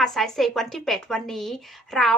าสายเสกวันที่ 8 วันนี้ เรา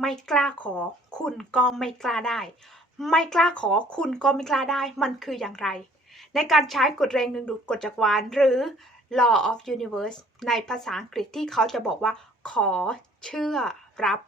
ไม่กล้าขอ คุณก็ไม่กล้าได้ ไม่กล้าขอคุณก็ไม่กล้าได้ มันคืออย่างไร ในการใช้กฎแรงดึงดูดกฎจักรวาลหรือ law of universe ในภาษาอังกฤษที่เขาจะบอกว่า ขอเชื่อรับ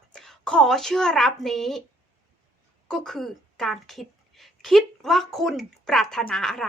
ขอเชื่อรับนี้ ก็คือการคิด คิดว่าคุณปรารถนาอะไร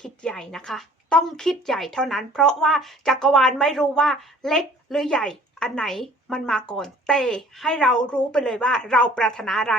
คิดใหญ่นะคะ ต้องคิดใหญ่เท่านั้น เพราะว่าจักรวาลไม่รู้ว่าเล็กหรือใหญ่อันไหนมันมาก่อนแต่ให้เรารู้ไปเลยว่าเราปรารถนาอะไร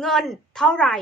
เงินเท่าไหร่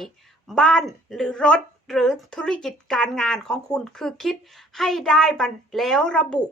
บ้านหรือรถหรือธุรกิจการงานของคุณคือคิดให้ได้มันแล้วระบุ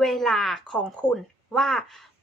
เวลาของคุณว่า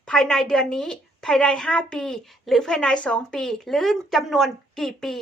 ภายในเดือนนี้ภายใน 5 ปี หรือภายใน 2 ปี หรือจำนวนกี่ปี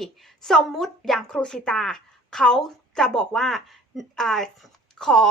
สมมุติอย่างครูสิตา เขาจะบอกว่า ขอ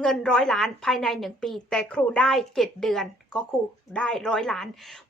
เงินร้อยล้านภายในหนึ่งปี แต่ครูได้เจ็ดเดือนก็ครูได้ร้อยล้าน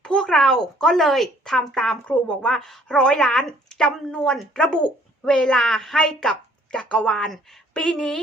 พวกเราก็เลยทำตามครูบอกว่าร้อยล้านจำนวนระบุเวลาให้กับจักรวาล ปีนี้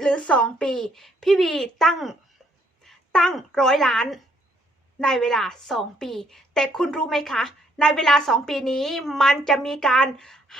หรือสองปี พี่วีตั้งตั้งร้อยล้าน ในเวลา 2 ปี แต่คุณรู้ไหมคะ ในเวลา 2 ปีนี้มันจะมีการ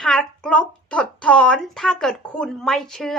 หักลบถดถอน ถ้าเกิดคุณไม่เชื่อ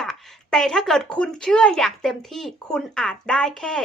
แต่ถ้าเกิดคุณเชื่ออยางเต็มที่คุณอาจได้แค่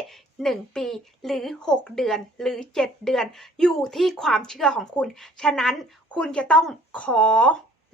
1 ปีหรือ 6 เดือนหรือ 7 เดือน อยู่ที่ความเชื่อของคุณ ฉะนั้นคุณจะต้องขอ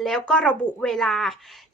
แล้วก็ระบุเวลา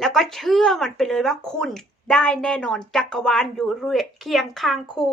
แล้วก็เชื่อมันไปเลยว่าคุณได้แน่นอนจักรวาลอยู่เรียเคียงข้างคู่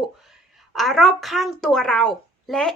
รอบข้างตัวเรา และ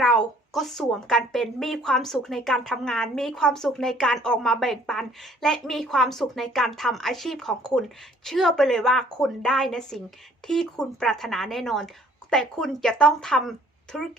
เราก็สวมกันเป็นมีความสุขในการทำงาน มีความสุขในการออกมาแบ่งปัน และมีความสุขในการทำอาชีพของคุณ เชื่อไปเลยว่าคุณได้ในสิ่งที่คุณปรารถนาแน่นอน แต่คุณจะต้องทำธุรก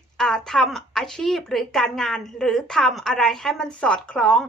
ทำอาชีพหรือการงาน หรือทำอะไรให้มันสอดคล้อง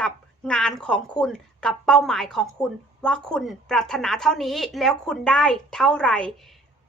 กับงานของคุณกับเป้าหมายของคุณ ว่าคุณปรารถนาเท่านี้แล้วคุณได้เท่าไหร่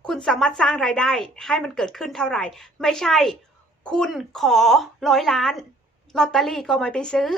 คุณสามารถสร้างรายได้ให้มันเกิดขึ้นเท่าไหร่ ไม่ใช่ คุณขอร้อยล้านลอตเตอรี่ก็ไม่ไปซื้อ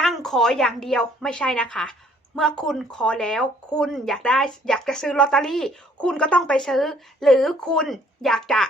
นั่งขออย่างเดียวไม่ใช่นะคะ เมื่อคุณขอแล้ว คุณอยากได้อยากจะซื้อลอตเตอรี่ คุณก็ต้องไปซื้อ หรือคุณอยากจะ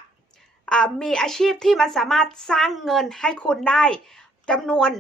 มีอาชีพที่มันสามารถสร้างเงินให้คุณได้จำนวน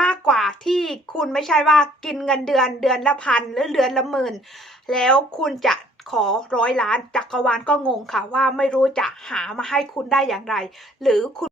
มากกว่าที่คุณไม่ใช่ว่ากินเงินเดือนเดือนละพันหรือเดือนละหมื่น แล้วคุณจะ ขอร้อยล้านจักรวาลก็งงค่ะว่าไม่รู้จะหามาให้คุณได้อย่างไร หรือคุณ